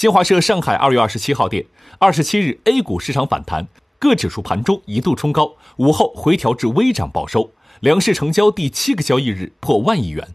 新华社上海二月二十七号电二十七日 a 股市场反弹各指数盘中一度冲高午后回调至微涨报收两市成交第七个交易日破万亿元。